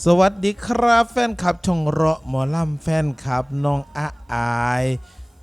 สวัสดีครับแฟนคลับช่องเราะหมอลำแฟนคลับน้องอาอาย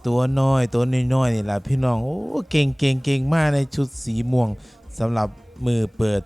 ตัวน้อยตัวน้อยๆนี่แหละพี่น้องโอ้เก่งเก่งเก่งมากในชุดสีม่วงสำหรับมือเปิด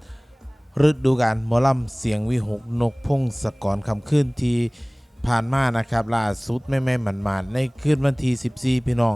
ฤดูกาลหมอลำเสียงวิหกนกพงศกรคำขึ้นที่ผ่านมานะครับล่าสุดแม่แม่หมันมาในคืนวันที่14 พี่น้อง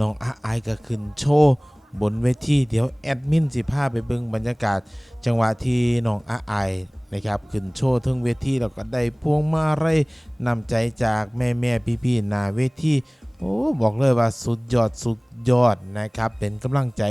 น้องอาอายก็ขึ้นโชว์บนเวทีเดี๋ยวแอดมินสิพาไปเบิ่งบรรยากาศ จังหวะที่น้องอาอาย นะครับขึ้นโชว์ถึงเวทีแล้วก็ได้พวงมาลัยนำใจจากแม่แม่พี่พี่ๆหนาเวทีโอ้บอกเลยว่าสุดยอดสุดยอดนะครับ เป็นกำลังใจ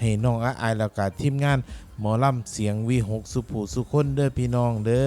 ให้น้องอาอายแล้วก็ทีมงานหมอลำเสียงวีหกสุผูสุคนเด้อพี่น้องเด้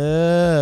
อ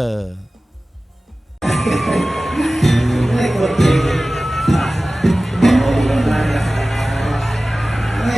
ไม่กดเองโอ้โหได้นะครับไม่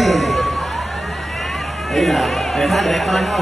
ไอ้หล่ะไอท่านไอ้ก้อนเข้า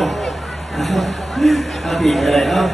เอาปีกอะไรเนาะ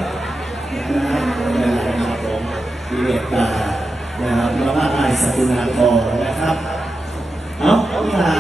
นะครับนะครับผมปีเมตตานะครับแล้วก็อายสกุณาพรนะครับ เอ้าพี่ลา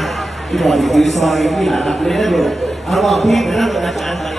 พี่บอลอยู่ซอยพี่ลาหลับเลยนะลูกเอาลองพี่ไปนั่งกับอาจารย์ไม่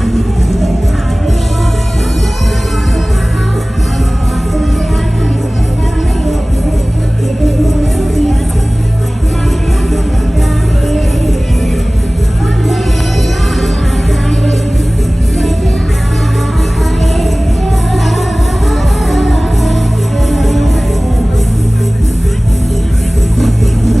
Thank you.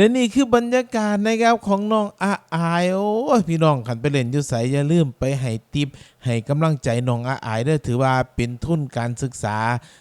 และนี่คือบรรยากาศนะครับของน้องอาอายโอ้พี่น้องขันไปเล่นอยู่ไสอย่าลืมไปให้ติปให้กำลังใจน้องอาอายเด้อถือว่าเป็นทุนการศึกษา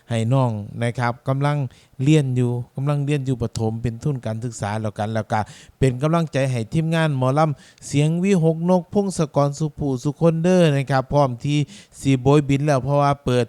ให้น้องนะครับกำลังเรียนอยู่กำลังเรียนอยู่ประถมเป็นทุนการศึกษาแล้วกันแล้วก็เป็นกำลังใจให้ทีมงานหมอลำเสียงวิหกนกพงศกรสุภูสุคนเดอร์นะครับพร้อมที่สีโบยบินแล้วเพราะว่าเปิด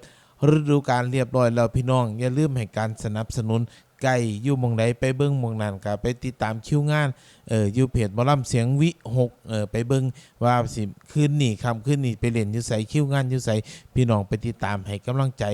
ฤดูกาลเรียบร้อยแล้วพี่น้อง อย่าลืมให้การสนับสนุน ไก่อยู่มองใดไปเบิ้งมองนั้นก็ไปติดตามคิวงานเอออยู่เพจหมอลำเสียงวิหกเออไปเบิ้งว่าสิคืนนี้คำคืนนี้ไปเล่นอยู่ใส่คิวงานอยู่ใส่พี่น้องไปติดตามให้กำลังใจ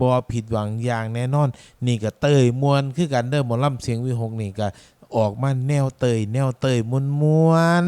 บ่ผิดหวังอย่างแน่นอน นี่ก็เตยมวนคือกันเด้อหมอลำเสียงวิหกนี่ก็ออกมาแนวเตยแนวเตยมวนมวน